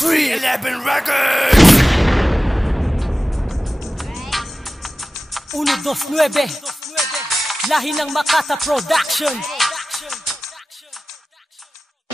311 Records! 129 Lahi ng Makata Production.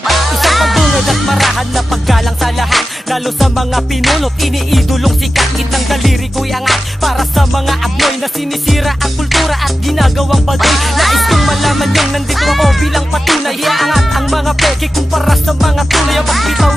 Isang pagdungad at marahan na paggalang sa lahat. Lalo sa mga pinunot, iniidolong sikat. Kitang daliri ko'y angat. Para sa mga abnoy na sinisira ang kultura at ginagawang baduy Nais kong malaman yung nandito ako bilang patunay. Iaangat ang mga peke kumpara sa mga tunay. Ang pagbitaw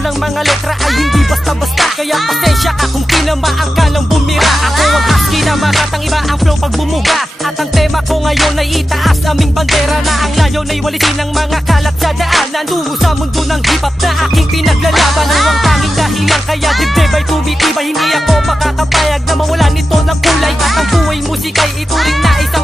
Kaya pasensya ka kung tinamaan ka ng bumira. Ako ang husky na makatang iba ang flow pag bumuga. At ang tema ko ngayon ay itaas aming bandera Na ang layo na iwalisin ng mga kalat sa daanan Tungo sa mundo ng hip-hop na aking pinaglalaban. Ang ang tanging dahilan kaya dibdib ay tumitibay. Hindi ako makakapayag na mawala nito ng kulay. At ang buhay musika'y ituring na isang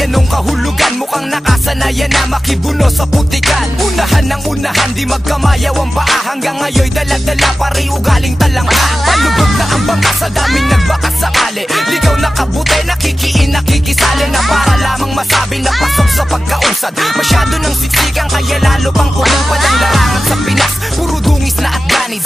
lalawigan na yan nung kahulugan Mukhang nakasanayan na makibuno sa putikan. Unahan ng unahan, di magkamayaw ang paa. Hanggang ngayon dala-dala pari ugaling talangka. Palubog na ang bangka sa daming nagbakas sakali Ligaw na kabute, nakikiin, nakikisali Na para lamang masabi na pasok sa pagkausad. Masyado ng siksikan kaya lalo pang umupad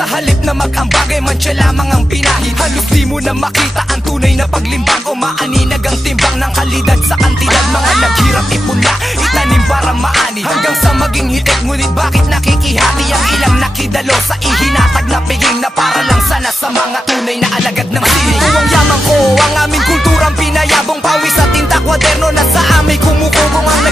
Sa halip na mag-ambagay, mancha lamang ang pinahid Halos di mo na makita ang tunay na paglimbag O maaninag ang timbang ng kalidad sa kantidad. Mga naghirap ipunla, itanim para maani. Hanggang sa maging hitik, ngunit bakit nakikihati Ang ilang nakidalo sa ihinatag na piging Na para lang sana sa mga tunay na alagad ng sining Ito ang yaman ko, ang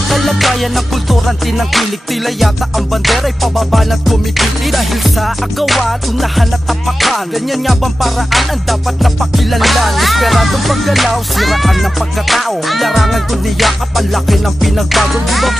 ang kalagayan ng kulturang tinangkilik Tila yata ang bandera'y pababa na't kumipiti Dahil sa agawan, unahan at tapakan Ganyan nga bang paraan ang dapat na pakilanlan Esperadong paggalaw, siraan ng pagkatao Larangan kung niyakap ang ng pinagbago. Di ba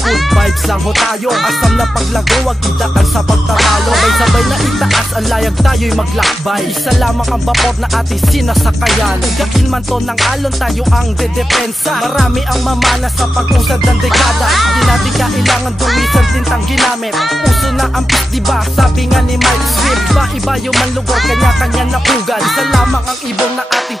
vibes lang ho tayo. Asam na paglago, wag idaan sa pagtatalo. May sabay na itaas ang layag tayo'y maglakbay. Isa lamang ang vapor na ating sinasakayan. Ugain man to ng alon tayo ang dedepensa. Marami ang mamana sa pag-usad ng dekada. Di natin kailangan dumisan tintang ginamit Uso na ang pis diba sabi nga ni Mike Swift Ba iba yung man lugar kanya-kanya napugan Isa lamang ang ibong na ating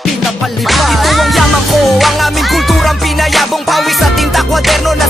pinapalipad Ito ang yaman ko, ang aming kulturang pinayabong Pawis sa tinta kwaderno na